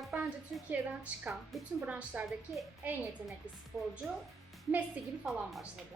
Toprak bence Türkiye'den çıkan bütün branşlardaki en yetenekli sporcu Messi gibi falan başladı.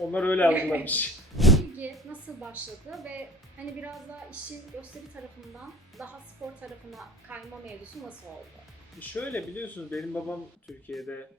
Onlar öyle algılamış. İlgi nasıl başladı ve hani biraz daha işin gösteri tarafından daha spor tarafına kayma mevzusu nasıl oldu? Şöyle biliyorsunuz benim babam Türkiye'de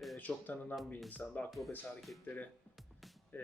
e, çok tanınan bir insandı. Akrobasi hareketleri e,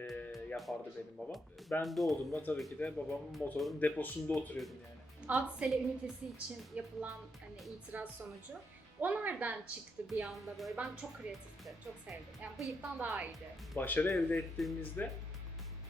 yapardı benim babam. Ben doğduğumda tabii ki de babamın motorun deposunda oturuyordum yani. Alt sele ünitesi için yapılan hani itiraz sonucu. O nereden çıktı bir anda böyle? Ben çok kreatifti, çok sevdim. Yani bıyıktan daha iyiydi. Başarı elde ettiğimizde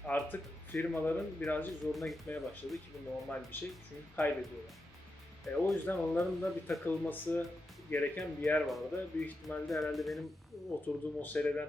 artık firmaların birazcık zoruna gitmeye başladı ki bu normal bir şey çünkü kaybediyorlar. E, o yüzden onların da bir takılması gereken bir yer vardı. Büyük ihtimalle herhalde benim oturduğum o sereden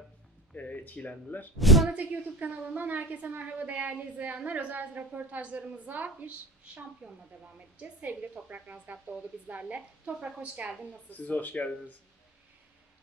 etkilendiler. Fanatik YouTube kanalından herkese merhaba değerli izleyenler. Özel röportajlarımıza bir şampiyonla devam edeceğiz. Sevgili Toprak Razgatlıoğlu bizlerle. Toprak hoş geldin, nasılsın? Siz hoş geldiniz.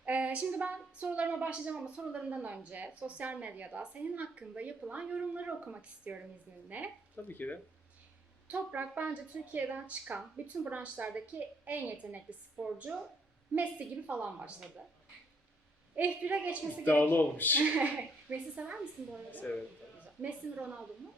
Ee, şimdi ben sorularıma başlayacağım ama sorularımdan önce sosyal medyada senin hakkında yapılan yorumları okumak istiyorum izninle. Tabii ki de. Toprak bence Türkiye'den çıkan bütün branşlardaki en yetenekli sporcu Messi gibi falan başladı. F1'e geçmesi İddialı olmuş. Messi sever misin bu arada? Severim. Messi mi Ronaldo mu?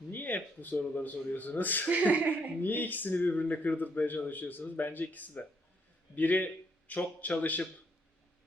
Niye hep bu soruları soruyorsunuz? Niye ikisini birbirine kırdırtmaya çalışıyorsunuz? Bence ikisi de. Biri çok çalışıp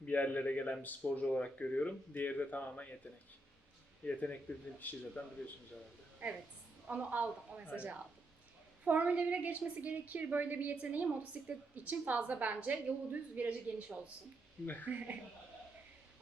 bir yerlere gelen bir sporcu olarak görüyorum. Diğeri de tamamen yetenek. Yetenek dediğim kişi zaten biliyorsunuz herhalde. Evet, onu aldım, o mesajı Aynen. aldım. Formula 1'e geçmesi gerekir böyle bir yeteneği motosiklet için fazla bence. Yolu düz, virajı geniş olsun.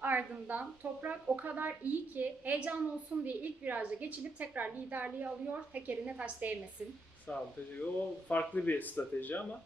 Ardından Toprak o kadar iyi ki heyecan olsun diye ilk virajda geçilip tekrar liderliği alıyor. Tekerine taş değmesin. Sağ olun. teşekkür O farklı bir strateji ama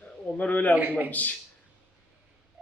e, onlar öyle algılamış.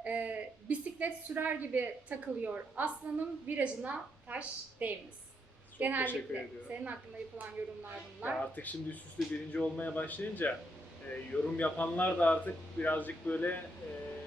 Ee, bisiklet sürer gibi takılıyor. Aslanım virajına taş değmez. Çok teşekkür Genellikle senin hakkında yapılan yorumlar Ya bunlar. artık şimdi üst üste birinci olmaya başlayınca e, yorum yapanlar da artık birazcık böyle e,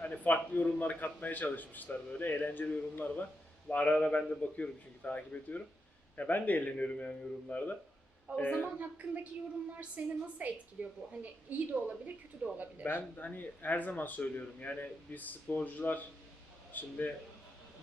hani farklı yorumlar katmaya çalışmışlar böyle eğlenceli yorumlar var. Ve Ara ara ben de bakıyorum çünkü takip ediyorum. Ya ben de eğleniyorum yani yorumlarda. O Ee, zaman hakkındaki yorumlar seni nasıl etkiliyor bu? Hani iyi de olabilir, kötü de olabilir. Ben hani her zaman söylüyorum yani biz sporcular şimdi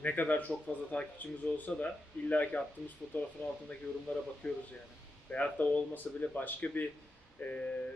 ne kadar çok fazla takipçimiz olsa da illaki attığımız fotoğrafın altındaki yorumlara bakıyoruz yani. Veyahut da olmasa bile başka bir eee,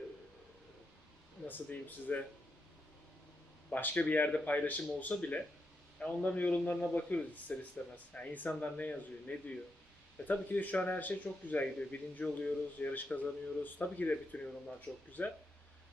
nasıl diyeyim size başka bir yerde paylaşım olsa bile ya onların yorumlarına bakıyoruz ister istemez. Yani insanlar ne yazıyor, ne diyor. E tabii ki de şu an her şey çok güzel gidiyor. Birinci oluyoruz, yarış kazanıyoruz. Tabii ki de bütün yorumlar çok güzel.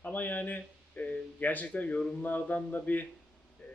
Ama yani e, gerçekten yorumlardan da bir e,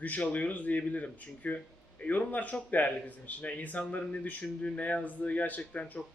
güç alıyoruz diyebilirim. Çünkü e, yorumlar çok değerli bizim için. Yani insanların ne düşündüğü, ne yazdığı gerçekten çok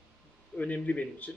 önemli benim için.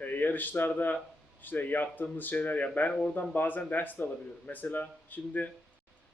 E, yarışlarda işte yaptığımız şeyler ya ben oradan bazen ders de alabiliyorum. Mesela şimdi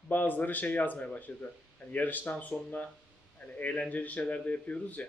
bazıları şey yazmaya başladı. Hani yarıştan sonra hani eğlenceli şeyler de yapıyoruz ya.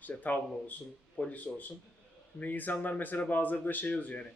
İşte tavla olsun, polis olsun. Şimdi insanlar mesela bazıları da şey yazıyor yani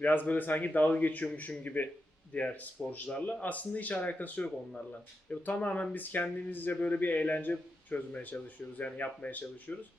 biraz böyle sanki dalga geçiyormuşum gibi diğer sporcularla. Aslında hiç alakası yok onlarla. E, bu tamamen biz kendimizce böyle bir eğlence çözmeye çalışıyoruz. Yani yapmaya çalışıyoruz.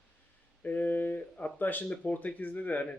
E, hatta şimdi Portekiz'de de hani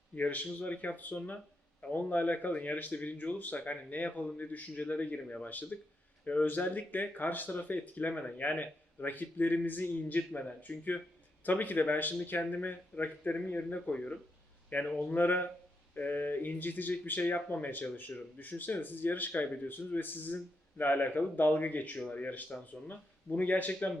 yarışımız var iki hafta sonra. Onunla alakalı yarışta birinci olursak hani ne yapalım diye düşüncelere girmeye başladık. Ve özellikle karşı tarafı etkilemeden yani rakiplerimizi incitmeden. Çünkü tabii ki de ben şimdi kendimi rakiplerimin yerine koyuyorum. Yani onlara e, incitecek bir şey yapmamaya çalışıyorum. Düşünsene siz yarış kaybediyorsunuz ve sizinle alakalı dalga geçiyorlar yarıştan sonra. Bunu gerçekten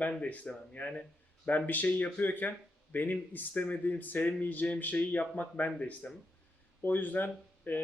ben de istemem. Yani ben bir şey yapıyorken benim istemediğim, sevmeyeceğim şeyi yapmak ben de istemem. O yüzden e,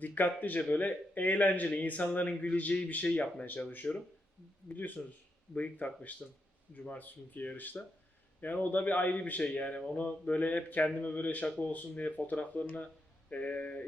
dikkatlice böyle eğlenceli, insanların güleceği bir şey yapmaya çalışıyorum. Biliyorsunuz bıyık takmıştım cumartesi günkü yarışta. Yani o da bir ayrı bir şey yani. Onu böyle hep kendime böyle şaka olsun diye fotoğraflarını e,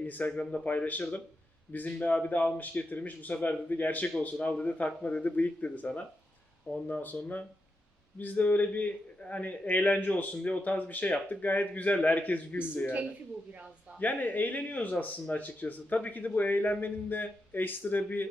Instagram'da paylaşırdım. Bizim bir abi de almış getirmiş. Bu sefer dedi gerçek olsun al dedi takma dedi bıyık dedi sana. Ondan sonra biz de öyle bir hani eğlence olsun diye o tarz bir şey yaptık. Gayet güzeldi. Herkes güldü yani. keyfi bu biraz da. Yani eğleniyoruz aslında açıkçası. Tabii ki de bu eğlenmenin de ekstra bir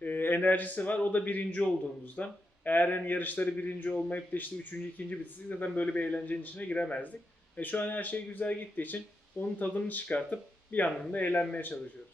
e, enerjisi var. O da birinci olduğumuzdan. Eğer yani yarışları birinci olmayıp da işte üçüncü, ikinci bitseydik zaten böyle bir eğlencenin içine giremezdik. E şu an her şey güzel gittiği için onun tadını çıkartıp bir yandan da eğlenmeye çalışıyoruz.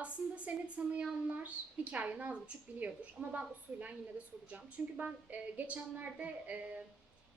Aslında seni tanıyanlar hikayeni az buçuk biliyordur ama ben usulen yine de soracağım. Çünkü ben e, geçenlerde e,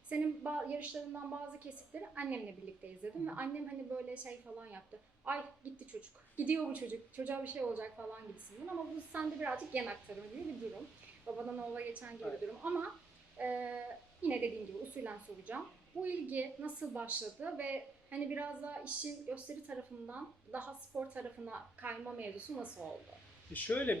senin yarışlarından bazı kesitleri annemle birlikte izledim ve annem hani böyle şey falan yaptı. Ay gitti çocuk, gidiyor bu çocuk, çocuğa bir şey olacak falan gibisinden ama bu sende birazcık gen aktarımı gibi bir durum. Babadan oğula geçen gibi Evet. bir durum ama e, yine dediğim gibi usulen soracağım. Bu ilgi nasıl başladı ve hani biraz daha işin gösteri tarafından daha spor tarafına kayma mevzusu nasıl oldu? E şöyle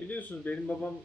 biliyorsunuz benim babam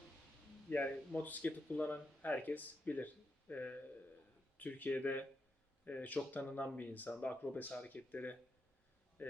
yani motosikleti kullanan herkes bilir. Ee, Türkiye'de e, çok tanınan bir insandı. Akrobasi hareketleri e,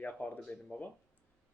yapardı benim babam.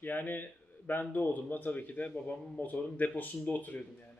Yani ben doğduğumda tabii ki de babamın motorun deposunda oturuyordum yani.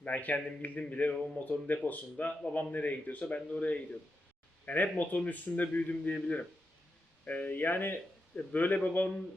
Ben kendim bildim bile o motorun deposunda babam nereye gidiyorsa ben de oraya gidiyordum. Yani hep motorun üstünde büyüdüm diyebilirim. Ee, yani böyle babamın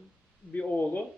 bir oğlu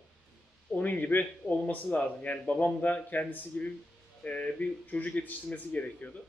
onun gibi olması lazım. Yani babam da kendisi gibi e, bir çocuk yetiştirmesi gerekiyordu.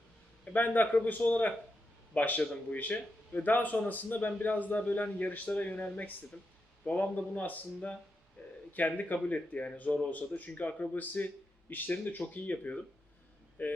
E, Ben de akrobasi olarak başladım bu işe. Ve daha sonrasında ben biraz daha böyle hani yarışlara yönelmek istedim. Babam da bunu aslında e, kendi kabul etti yani zor olsa da. Çünkü akrobasi işlerini de çok iyi yapıyordum. E,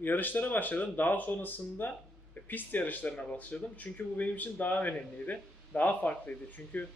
yarışlara başladım. Daha sonrasında e, pist yarışlarına başladım. Çünkü bu benim için daha önemliydi. Daha farklıydı. Çünkü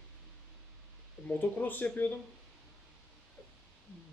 motocross yapıyordum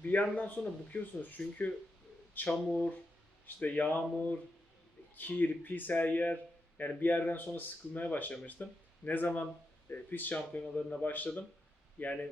bir yandan sonra bakıyorsunuz çünkü çamur, işte yağmur, kir, pis her yer. Yani bir yerden sonra sıkılmaya başlamıştım. Ne zaman e, pist şampiyonalarına başladım. Yani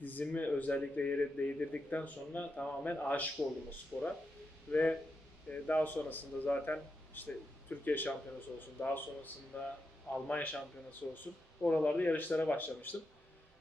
dizimi özellikle yere değdirdikten sonra tamamen aşık oldum o spora. Ve e, daha sonrasında zaten işte Türkiye şampiyonası olsun, daha sonrasında Almanya şampiyonası olsun. Oralarda yarışlara başlamıştım.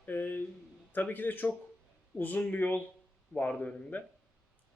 E, tabii ki de çok uzun bir yol vardı önümde.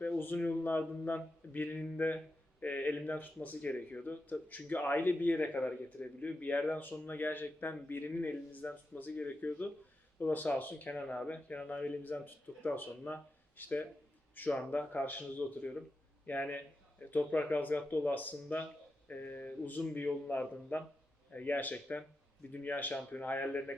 Ve uzun yolun ardından birinin de e, elimden tutması gerekiyordu. Çünkü aile bir yere kadar getirebiliyor. Bir yerden sonra gerçekten birinin elinizden tutması gerekiyordu. O da sağ olsun Kenan abi. Kenan abi elimizden tuttuktan sonra işte şu anda karşınızda oturuyorum. Yani e, Toprak Razgatlıoğlu aslında e, uzun bir yolun ardından e, gerçekten bir dünya şampiyonu hayallerine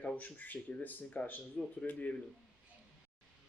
kavuşmuş bir şekilde sizin karşınızda oturuyor diyebilirim.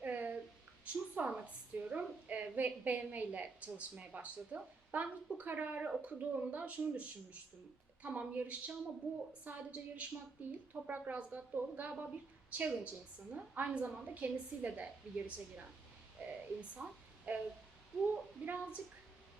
Ee, şunu sormak istiyorum ee, ve BMW ile çalışmaya başladı. Ben ilk bu kararı okuduğumda şunu düşünmüştüm. Tamam yarışçı ama bu sadece yarışmak değil. Toprak Razgatlıoğlu galiba bir challenge insanı. Aynı zamanda kendisiyle de bir yarışa giren e, insan. E, bu birazcık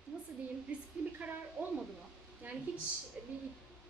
nasıl diyeyim riskli bir karar olmadı mı? Yani hiç bir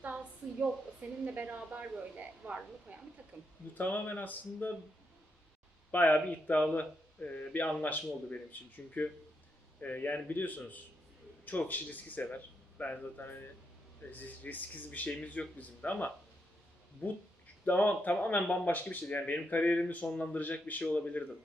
iddiası yok. Seninle beraber böyle varlığını koyan bir takım. Bu tamamen aslında bayağı bir iddialı e, bir anlaşma oldu benim için. Çünkü e, yani biliyorsunuz çoğu kişi riski sever. Ben zaten hani e, ris- risksiz bir şeyimiz yok bizim de ama bu tamam, tamamen bambaşka bir şey. Yani benim kariyerimi sonlandıracak bir şey olabilirdi bu.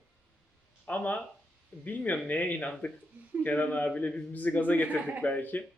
Ama bilmiyorum neye inandık Kenan abiyle birbirimizi gaza getirdik belki.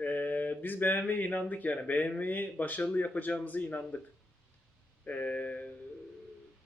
E, biz BMW'ye inandık yani. BMW'yi başarılı yapacağımıza inandık. E,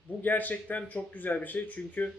bu gerçekten çok güzel bir şey çünkü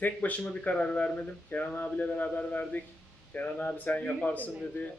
tek başıma bir karar vermedim. Kenan abiyle beraber verdik. Kenan abi sen Büyük yaparsın dedi. her.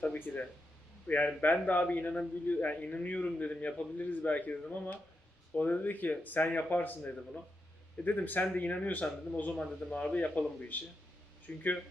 Tabii ki de. Yani ben de abi inanabiliyor, yani inanıyorum dedim, yapabiliriz belki dedim ama o da dedi ki sen yaparsın dedi bunu. E dedim sen de inanıyorsan dedim o zaman dedim abi yapalım bu işi. Çünkü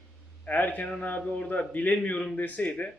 eğer Kenan abi orada bilemiyorum deseydi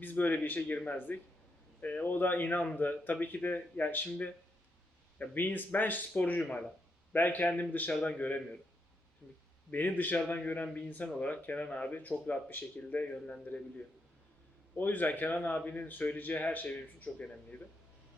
biz böyle bir işe girmezdik. E, o da inandı. Tabii ki de yani şimdi ya bir ben sporcuyum hala. Ben kendimi dışarıdan göremiyorum. Şimdi beni dışarıdan gören bir insan olarak Kenan abi çok rahat bir şekilde yönlendirebiliyor. O yüzden Kenan abinin söyleyeceği her şey benim için çok önemliydi.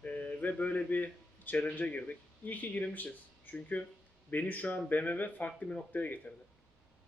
Ee, ve böyle bir challenge'a girdik. İyi ki girmişiz. Çünkü beni şu an BMW farklı bir noktaya getirdi.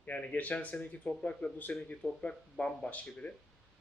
Yani geçen seneki toprakla bu seneki toprak bambaşka biri.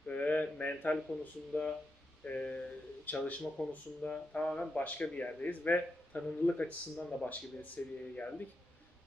Ve mental konusunda, e, çalışma konusunda tamamen başka bir yerdeyiz ve tanınırlık açısından da başka bir seviyeye geldik.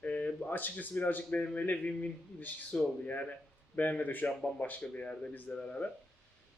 E, açıkçası birazcık BMW ile win-win ilişkisi oldu. Yani BMW de şu an bambaşka bir yerde bizle beraber.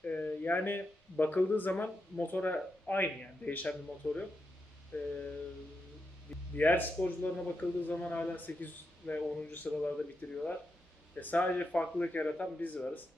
Ee, yani bakıldığı zaman motora aynı yani değişen bir motor yok. Ee, diğer sporcularına bakıldığı zaman hala 8 ve 10. sıralarda bitiriyorlar. E sadece farklılık yaratan biz varız.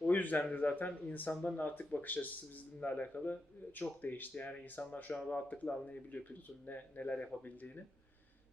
O yüzden de zaten insanların artık bakış açısı bizimle alakalı e, çok değişti. Yani insanlar şu an rahatlıkla anlayabiliyor pilotun ne, neler yapabildiğini.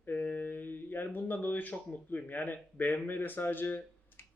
Ee, yani bundan dolayı çok mutluyum. Yani BMW ile sadece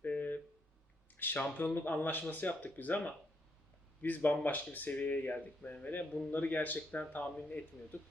e, şampiyonluk anlaşması yaptık biz ama biz bambaşka bir seviyeye geldik BMW'yle. Bunları gerçekten tahmin etmiyorduk.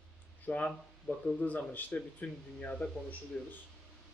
Şu an bakıldığı zaman işte bütün dünyada konuşuluyoruz.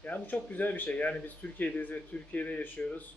Yani bu çok güzel bir şey. Yani biz Türkiye'deyiz ve Türkiye'de yaşıyoruz.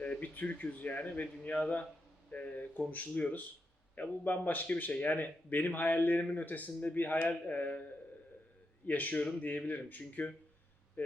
Ee, bir Türk'üz yani ve dünyada e, konuşuluyoruz. Ya bu bambaşka bir şey. Yani benim hayallerimin ötesinde bir hayal e, yaşıyorum diyebilirim. Çünkü e,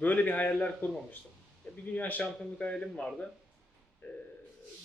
böyle bir hayaller kurmamıştım. Bir dünya şampiyonluk hayalim vardı. E,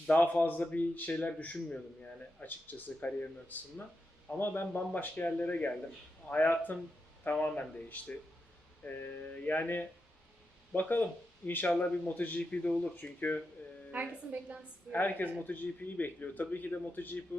daha fazla bir şeyler düşünmüyordum yani açıkçası kariyerim açısından. Ama ben bambaşka yerlere geldim. Hayatım tamamen değişti. E, yani bakalım inşallah bir MotoGP'de olur çünkü e, Herkesin beklentisi. Herkes. MotoGP'yi bekliyor. Tabii ki de MotoGP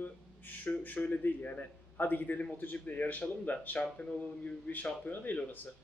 şu şöyle değil yani hadi gidelim MotoGP'de yarışalım da şampiyon olalım gibi bir şampiyona değil orası.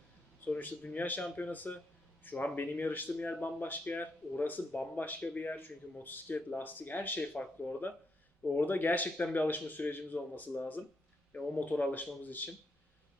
Sonuçta dünya şampiyonası şu an benim yarıştığım yer bambaşka yer. Orası bambaşka bir yer çünkü motosiklet, lastik her şey farklı orada. Orada gerçekten bir alışma sürecimiz olması lazım. E, o motora alışmamız için.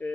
E,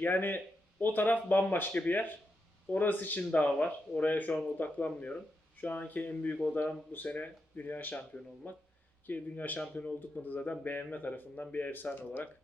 yani o taraf bambaşka bir yer. Orası için daha var. Oraya şu an odaklanmıyorum. Şu anki en büyük odağım bu sene dünya şampiyonu olmak. Ki dünya şampiyonu olduk mu da zaten BMW tarafından bir efsane olarak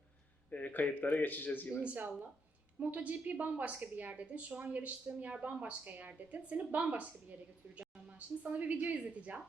e, kayıtlara geçeceğiz gibi. İnşallah. MotoGP bambaşka bir yer dedin. Şu an yarıştığım yer bambaşka yer dedin. Seni bambaşka bir yere götüreceğim ben şimdi. Sana bir video izleteceğim.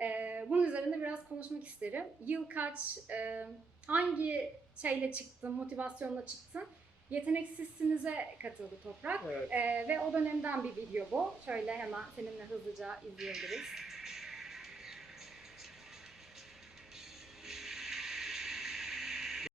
Ee, bunun üzerinde biraz konuşmak isterim. Yıl kaç, e, hangi şeyle çıktın, motivasyonla çıktın? Yeteneksizsinize katıldı Toprak. Evet. Ee, ve o dönemden bir video bu. Şöyle hemen seninle hızlıca izleyebiliriz.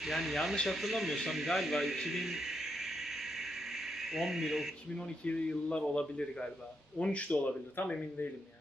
Yani yanlış hatırlamıyorsam galiba 2011 o 2012 yıllar olabilir galiba. 13 de olabilir. Tam emin değilim ya.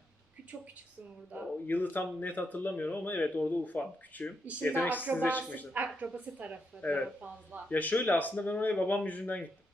Çok küçüksün burada. O yılı tam net hatırlamıyorum ama evet orada ufak, küçüğüm. İşin Yeteneksizliğe akrobasi, akrobasi tarafı Evet. daha fazla. Ya şöyle aslında ben oraya babam yüzünden gittim.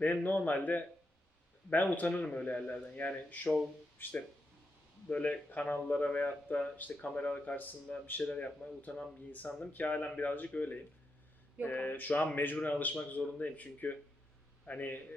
Benim normalde ben utanırım öyle yerlerden. Yani şov işte böyle kanallara veyahut da işte kameralar karşısında bir şeyler yapmaya utanan bir insandım ki halen birazcık öyleyim. Yok Ee, şu an mecburen alışmak zorundayım çünkü hani e,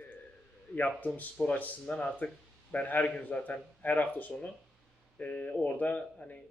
yaptığım spor açısından artık ben her gün zaten her hafta sonu e, orada hani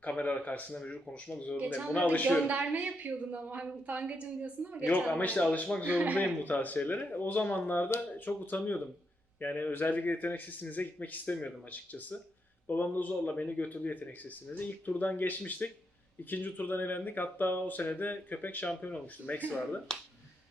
kameralar karşısında mecbur konuşmak zorundayım. Buna Geçenlerde alışıyorum. gönderme yapıyordun ama hani utangacım diyorsun ama Yok geçenlerde. ama işte alışmak zorundayım bu tarz şeylere. O zamanlarda çok utanıyordum. Yani özellikle yeteneksizsinize gitmek istemiyordum açıkçası. Babam da zorla beni götürdü yeteneksizsinize. İlk turdan geçmiştik. İkinci turdan elendik. Hatta o senede köpek şampiyon olmuştu. Max vardı.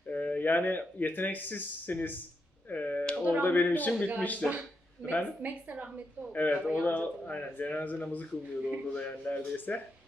Ee, yani yeteneksizsiniz e, orada benim için bitmişti. Efendim? Max, Max de rahmetli oldu. Evet o da aynen cenaze namazı kılmıyordu orada da yani neredeyse.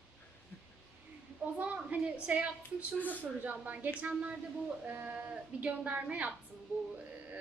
O zaman hani şey yaptım şunu da soracağım ben. Geçenlerde bu e, bir gönderme yaptım bu e,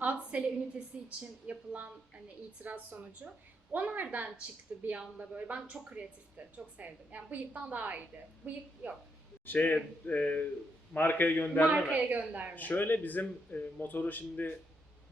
alt sele ünitesi için yapılan hani itiraz sonucu. O nereden çıktı bir anda böyle? Ben çok kreatifti. Çok sevdim. Yani bıyıktan daha iyiydi. Bıyık yok. Şey e, markaya gönderme mi? Markaya gönderme. Şöyle bizim e, motoru şimdi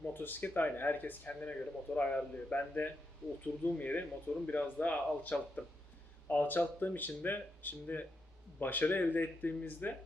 motosiklet aynı. Herkes kendine göre motoru ayarlıyor. Ben de oturduğum yeri motorun biraz daha alçalttım. Alçalttığım için de şimdi başarı elde ettiğimizde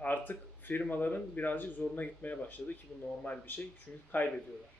artık firmaların birazcık zoruna gitmeye başladı ki bu normal bir şey. Çünkü kaybediyorlar.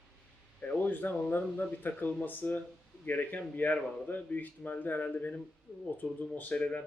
E, o yüzden onların da bir takılması gereken bir yer vardı. Büyük ihtimalle herhalde benim oturduğum o sereden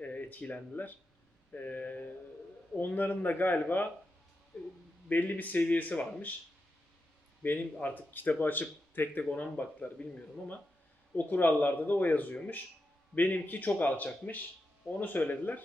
e, etkilendiler. E, onların da galiba e, belli bir seviyesi varmış. Benim artık kitabı açıp tek tek ona mı baktılar bilmiyorum ama o kurallarda da o yazıyormuş. Benimki çok alçakmış. Onu söylediler.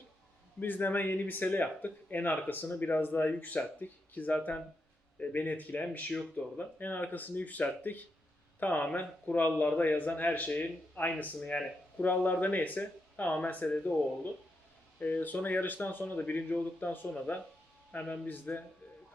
Biz de hemen yeni bir sele yaptık. En arkasını biraz daha yükselttik ki zaten e, beni etkileyen bir şey yoktu orada. En arkasını yükselttik. Tamamen kurallarda yazan her şeyin aynısını yani kurallarda neyse tamamen selede o oldu. E, sonra yarıştan sonra da birinci olduktan sonra da hemen biz de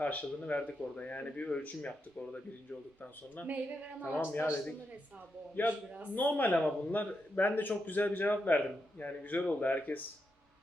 karşılığını verdik orada. Yani bir ölçüm yaptık orada birinci olduktan sonra. Meyve veren Tamam ağaç ya dedik. hesabı olmuş Ya biraz. normal ama bunlar. Ben de çok güzel bir cevap verdim. Yani güzel oldu. Herkes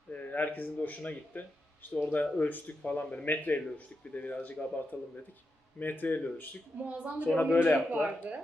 e, herkesin de hoşuna gitti. İşte orada ölçtük falan böyle metreyle ölçtük bir de birazcık abartalım dedik. Metreyle ölçtük. Muazzam bir Sonra böyle yaptılar. vardı.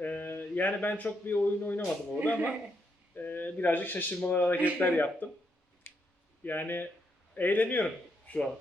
E, yani ben çok bir oyun oynamadım orada ama e, birazcık şaşırmalar hareketler yaptım. Yani eğleniyorum şu an.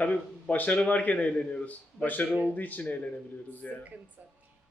Tabii başarı varken eğleniyoruz. Başarı Başarı- olduğu için eğlenebiliyoruz yani. Sıkıntı.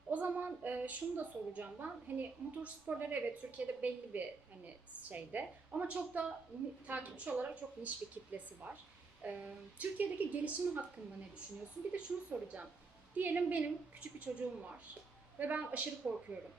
O zaman e, şunu da soracağım ben. Hani motorsporları evet Türkiye'de belli bir hani şeyde ama çok da ni- takipçi olarak çok niş bir kitlesi var. E, Türkiye'deki gelişimi hakkında ne düşünüyorsun? Bir de şunu soracağım. Diyelim benim küçük bir çocuğum var ve ben aşırı korkuyorum.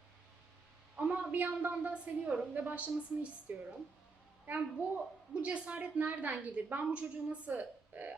Ama bir yandan da seviyorum ve başlamasını istiyorum. Yani bu bu cesaret nereden gelir? Ben bu çocuğu nasıl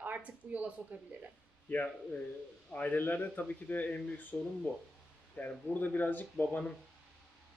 artık bu yola sokabilirim? Ya e, ailelerde tabii ki de en büyük sorun bu. Yani burada birazcık babanın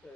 e,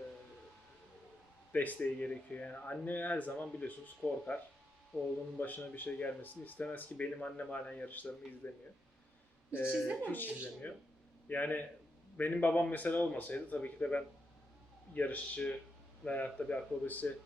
desteği gerekiyor. Yani anne her zaman biliyorsunuz korkar. Oğlunun başına bir şey gelmesini istemez ki benim annem halen yarışlarımı izlemiyor. Hiç Ee, izlemiyor mu hiç izlemiyor. Yani benim babam mesela olmasaydı tabii ki de ben yarışçı veyahut da bir akrobasi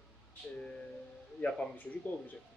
e, yapan bir çocuk olmayacaktım.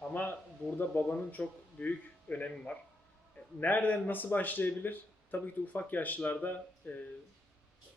Ama burada babanın çok büyük önemi var. E, Nereden nasıl başlayabilir? Tabii ki de ufak yaşlarda e,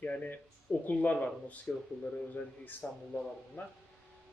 yani okullar var, motosiklet okulları özellikle İstanbul'da var bunlar.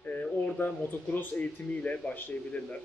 E, orada motocross eğitimiyle başlayabilirler.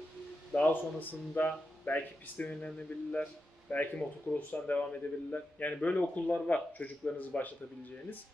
Daha sonrasında belki piste yönlenebilirler, belki motocross'tan devam edebilirler. Yani böyle okullar var çocuklarınızı başlatabileceğiniz.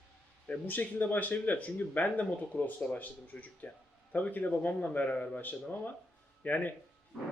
E, bu şekilde başlayabilirler. Çünkü ben de motocross'ta başladım çocukken. Tabii ki de babamla beraber başladım ama yani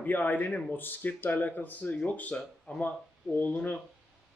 bir ailenin motosikletle alakası yoksa ama oğlunu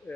e,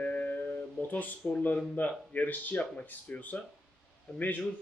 motosporlarında yarışçı yapmak istiyorsa mecbur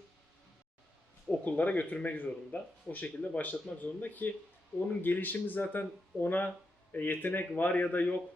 okullara götürmek zorunda. O şekilde başlatmak zorunda ki onun gelişimi zaten ona e, yetenek var ya da yok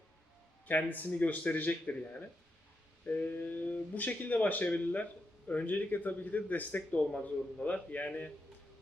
kendisini gösterecektir yani. E, bu şekilde başlayabilirler. Öncelikle tabii ki de destek de olmak zorundalar. Yani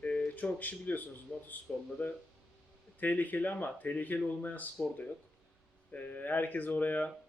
e, çoğu kişi biliyorsunuz motosporları tehlikeli ama tehlikeli olmayan spor da yok. E, herkes oraya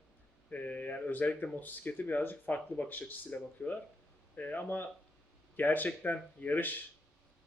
e, yani özellikle motosikleti birazcık farklı bakış açısıyla bakıyorlar. E, ama gerçekten yarış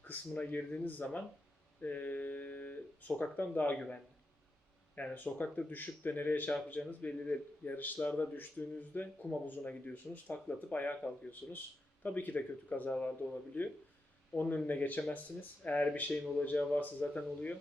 kısmına girdiğiniz zaman e, sokaktan daha güvenli. Yani sokakta düşüp de nereye çarpacağınız belli değil. Yarışlarda düştüğünüzde kum havuzuna gidiyorsunuz, taklatıp ayağa kalkıyorsunuz. Tabii ki de kötü kazalar da olabiliyor. Onun önüne geçemezsiniz. Eğer bir şeyin olacağı varsa zaten oluyor.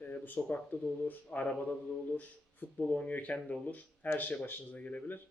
E, bu sokakta da olur, arabada da olur, futbol oynuyorken de olur. Her şey başınıza gelebilir.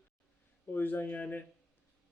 O yüzden yani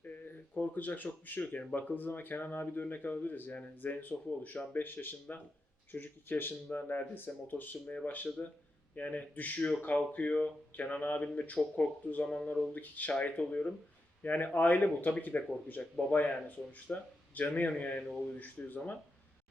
e, korkacak çok bir şey yok. Yani bakıldığı zaman Kenan abi de örnek alabiliriz. Yani Zeyn Sofuoğlu şu an 5 yaşında. Çocuk 2 yaşında neredeyse motor sürmeye başladı. Yani düşüyor, kalkıyor. Kenan abinin de çok korktuğu zamanlar oldu ki şahit oluyorum. Yani aile bu. Tabii ki de korkacak. Baba yani sonuçta. Canı yanıyor yani oğlu düştüğü zaman.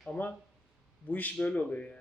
Ama bu iş böyle oluyor yani.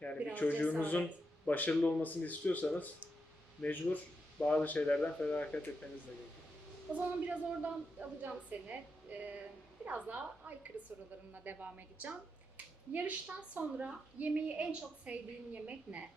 Yani Biraz bir çocuğunuzun cesaret. başarılı olmasını istiyorsanız mecbur bazı şeylerden feragat etmeniz de gerekiyor. O zaman biraz oradan alacağım seni. Ee, biraz daha aykırı sorularımla devam edeceğim. Yarıştan sonra yemeği en çok sevdiğin yemek ne?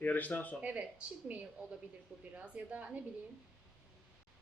Yarıştan sonra. Evet, cheat meal olabilir bu biraz ya da ne bileyim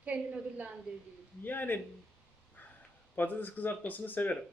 kendini ödüllendirdiğin. Yani patates kızartmasını severim.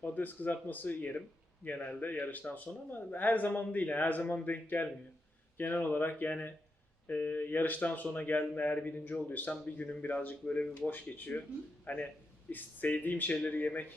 Patates kızartması yerim genelde yarıştan sonra ama her zaman değil. Yani her zaman denk gelmiyor. Genel olarak yani e, yarıştan sonra geldim eğer birinci olduysam bir günüm birazcık böyle bir boş geçiyor. Hı hı. Hani sevdiğim şeyleri yemek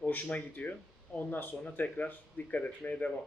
hoşuma gidiyor. Ondan sonra tekrar dikkat etmeye devam.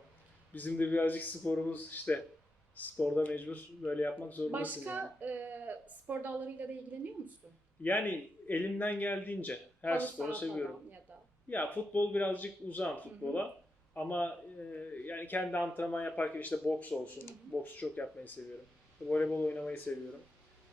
Bizim de birazcık sporumuz işte sporda mecbur böyle yapmak zorundasın. yani. Başka e, spor dallarıyla da ilgileniyor musun? Yani elimden geldiğince her Halı sporu seviyorum. Ya da. Ya futbol birazcık uzağım futbola. Ama e, yani kendi antrenman yaparken işte boks olsun. Hı hı. Boksu çok yapmayı seviyorum. Voleybol oynamayı seviyorum.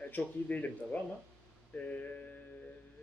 Yani çok iyi değilim tabii ama e,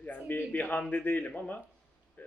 yani bir, bir hande değilim ama e,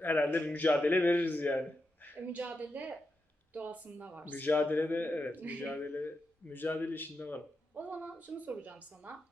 herhalde bir mücadele veririz yani. E, mücadele doğasında var. Mücadelede evet mücadele mücadele işinde varım. O zaman şunu soracağım sana.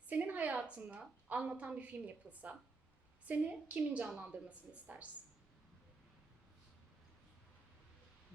Senin hayatını anlatan bir film yapılsa seni kimin canlandırmasını istersin?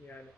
Yani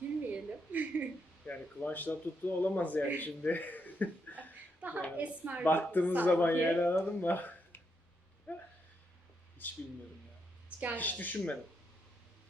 Bilmeyelim. yani Kıvanç Tatlıtuğ olamaz yani şimdi. Daha Yani esmer. Baktığımız sanki. zaman yani anladın mı? Hiç bilmiyorum ya. Hiç gelmedi. Hiç düşünmedim.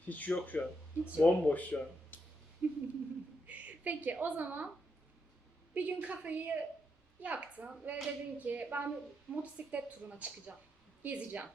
Hiç yok şu an. Hiç yok. Bomboş şu an. Peki o zaman bir gün kafayı yaktın ve dedin ki ben motosiklet turuna çıkacağım. Gezeceğim.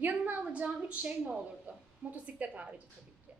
Yanına alacağın üç şey ne olurdu? Motosiklet harici tabii ki.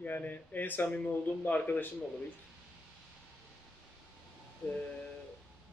Yani en samimi olduğum da arkadaşım olur ilk. Ee,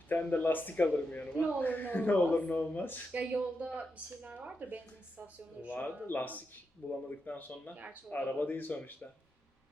bir tane de lastik alırım Ne yanıma. olur ne olmaz. ne olur ne olmaz. Ya yolda bir şeyler vardır benzin istasyonları. Vardı şunlar. lastik bulamadıktan sonra. Gerçi oldu. Araba değil sonuçta.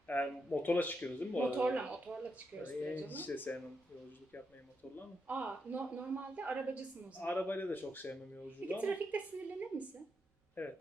Yani motorla çıkıyoruz değil mi bu arada? Motorla motorla çıkıyoruz Yani canım. hiç de sevmem yolculuk yapmayı motorla ama. Aa no- normalde arabacısın o zaman. Arabayla da çok sevmem yolculuğu Peki ama. trafikte sinirlenir misin? Evet.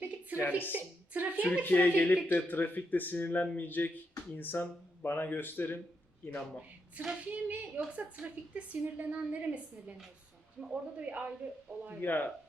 Peki Yani trafikte, s- trafiğe mi Türkiye'ye trafikte- gelip de trafikte sinirlenmeyecek insan bana gösterin inanmam. Trafiğe mi yoksa trafikte sinirlenenlere mi sinirleniyorsun? Şimdi orada da bir ayrı olay var. Ya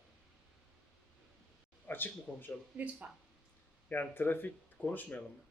açık mı konuşalım? Lütfen. Yani trafik konuşmayalım mı?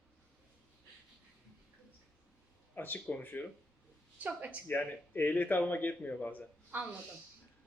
Açık konuşuyorum. Çok açık. Yani ehliyet almak yetmiyor bazen. Anladım.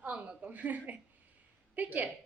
Anladım. Peki. Yani.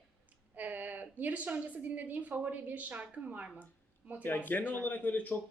eee, yarış öncesi dinlediğin favori bir şarkın var mı? Motivasyon genel şarkı. olarak öyle çok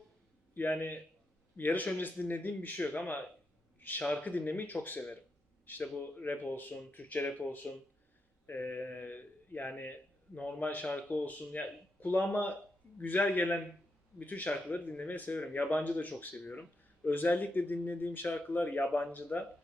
yani yarış öncesi dinlediğim bir şey yok ama şarkı dinlemeyi çok severim. İşte bu rap olsun, Türkçe rap olsun, eee, yani normal şarkı olsun. Ya kulağıma güzel gelen bütün şarkıları dinlemeyi severim. Yabancı da çok seviyorum. Özellikle dinlediğim şarkılar yabancıda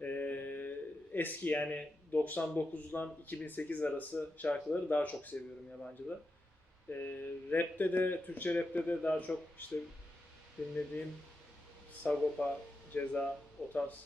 eee, eski yani 99'dan 2008 arası şarkıları daha çok seviyorum yabancıda. E, rapte de, Türkçe rapte de daha çok işte dinlediğim Sagopa, Ceza, o tarz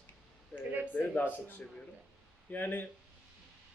e, Rap rapleri daha çok seviyorum. Yani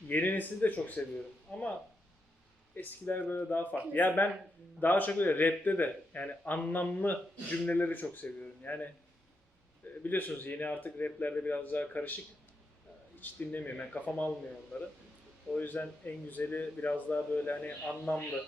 yeni nesil de çok seviyorum ama eskiler böyle daha farklı. Ya ben daha çok öyle rapte de yani anlamlı cümleleri çok seviyorum. Yani e, biliyorsunuz yeni artık raplerde biraz daha karışık. E, Hiç dinlemiyorum. Yani kafam almıyor onları. O yüzden en güzeli biraz daha böyle hani anlamlı.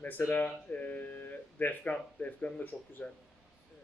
Mesela e, Defkan. Defkan'ın da çok güzel e,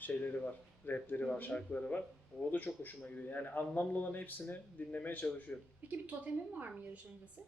şeyleri var. Rapleri var, şarkıları var. O da çok hoşuma gidiyor. Yani anlamlı olan hepsini dinlemeye çalışıyorum. Peki bir totemin var mı yarış öncesi?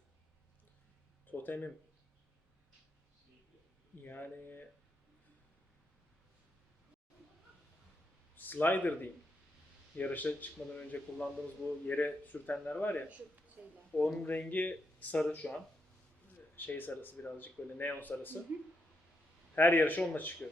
Totemim. Yani slider diyeyim. Yarışa çıkmadan önce kullandığımız bu yere sürtenler var ya. Onun rengi sarı şu an. Şey sarısı birazcık böyle neon Hı sarısı. hı. Her yarışa onunla çıkıyor.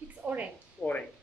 Fix o renk. O renk.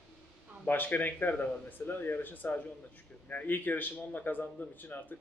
Anladım. Başka renkler de var mesela. Yarışa sadece onunla çıkıyor. Yani ilk yarışımı onunla kazandığım için artık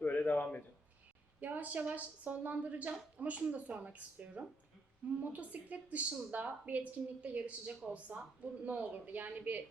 böyle devam ediyor. Yavaş yavaş sonlandıracağım ama şunu da sormak istiyorum. Motosiklet dışında bir etkinlikte yarışacak olsa bu ne olurdu? Yani bir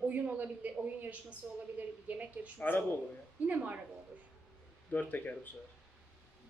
oyun olabilir, oyun yarışması olabilir, bir yemek yarışması Araba olur ya. Yine mi araba olur? Dört teker bu sefer.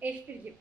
F1 gibi.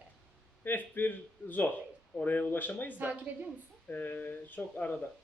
F1 zor. Oraya ulaşamayız da. Takip ediyor musun? Ee, çok arada.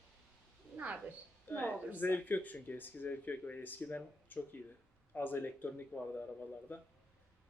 Nadir. Ne Yani olursa. Zevk yok çünkü eski zevk yok. Eskiden çok iyiydi. Az elektronik vardı arabalarda.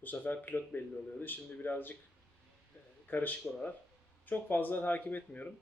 Bu sefer pilot belli oluyordu. Şimdi birazcık e, karışık oralar. Çok fazla takip etmiyorum.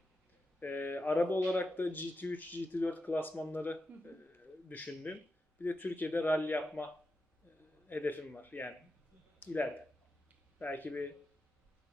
E, araba olarak da GT3, GT4 klasmanları e, düşündüm. Bir de Türkiye'de rally yapma e, hedefim var. Yani ileride. Belki bir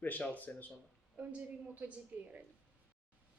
5-6 sene sonra. Önce bir MotoGP görelim.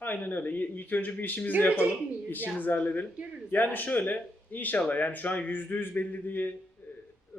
Aynen öyle. İlk önce bir işimizi Görecek yapalım. miyiz ya? İşimizi halledelim. Görürüz. Yani şöyle inşallah yani şu an yüzde yüz belli diye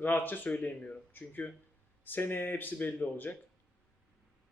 rahatça söyleyemiyorum. Çünkü seneye hepsi belli olacak.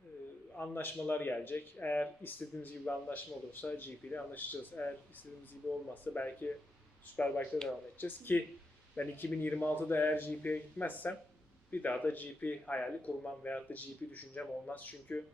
E, Anlaşmalar gelecek. Eğer istediğimiz gibi bir anlaşma olursa GP ile anlaşacağız. Eğer istediğimiz gibi olmazsa belki Superbike'da devam edeceğiz ki ben 2026'da eğer GP'ye gitmezsem bir daha da GP hayali kurmam veyahut da GP düşüncem olmaz. Çünkü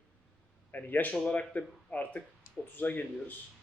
yani yaş olarak da artık 30'a geliyoruz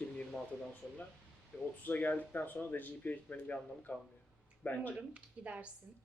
2026'dan sonra. E, 30'a geldikten sonra da GP'ye gitmenin bir anlamı kalmıyor. Bence. Umarım gidersin.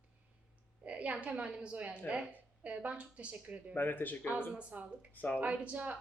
Ee, Yani temennimiz o yönde. Ee, Ben çok teşekkür ediyorum. Ben de teşekkür ederim. Ağzına sağlık. Sağ olun. Ayrıca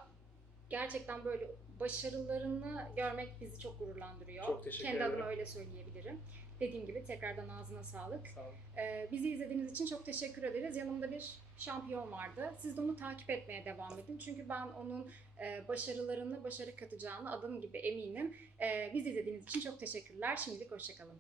gerçekten böyle başarılarını görmek bizi çok gururlandırıyor. Çok teşekkür Kendi ederim. adıma öyle söyleyebilirim. Dediğim gibi tekrardan ağzına sağlık. Sağ olun. Ee, bizi izlediğiniz için çok teşekkür ederiz. Yanımda bir şampiyon vardı. Siz de onu takip etmeye devam edin. Çünkü ben onun e, başarılarını başarı katacağını adım gibi eminim. Ee, bizi izlediğiniz için çok teşekkürler. Şimdilik hoşçakalın.